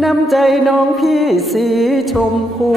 น้ำใจน้องพี่สีชมพู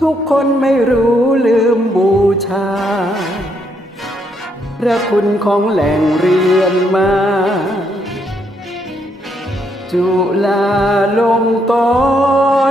ทุกคนไม่รู้ลืมบูชา พระคุณของแหล่งเรียนมา จุฬาลงก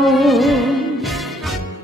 รณ์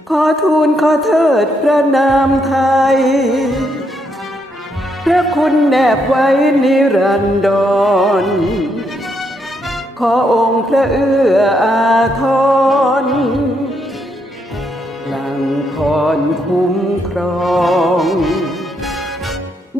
ขอทูลขอเทิดพระนามไทย พระคุณแนบไว้นิรันดร ขอองค์พระเอื้ออาทรหลังพรคุ้มครอง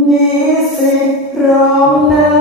นิสิตร้องน้า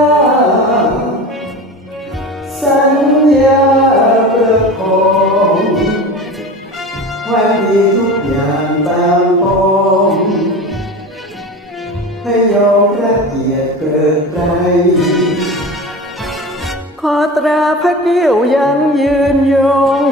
สัญญาประคองวันดีทุกอย่างตามปองให้ยอมพระเกียรติเกิดไกร ขอตราพระเดียวยังยืนยง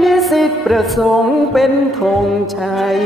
นิสิตประสงค์เป็นธงชัย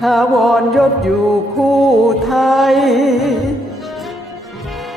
ถาวรยศอยู่คู่ไทย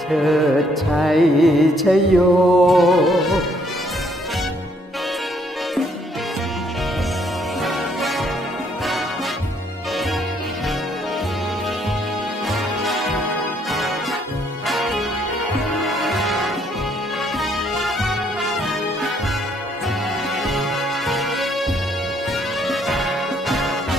เชิดชัยชโย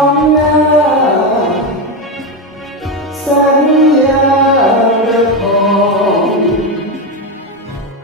อมหน้า สัญญาประคอง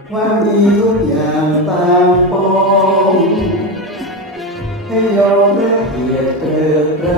ความีทุกอย่างตามปองให้ยอมละเอียดเกิดไร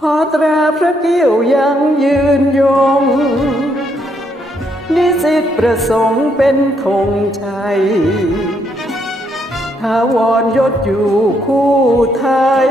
ขอตราพระเกี้ยวยังยืนยง นิสิตประสงค์เป็นธงชัย ถาวรยศอยู่คู่ไทย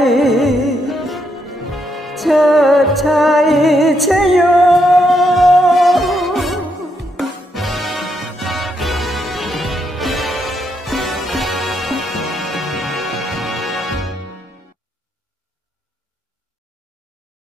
เชิดชัยชโย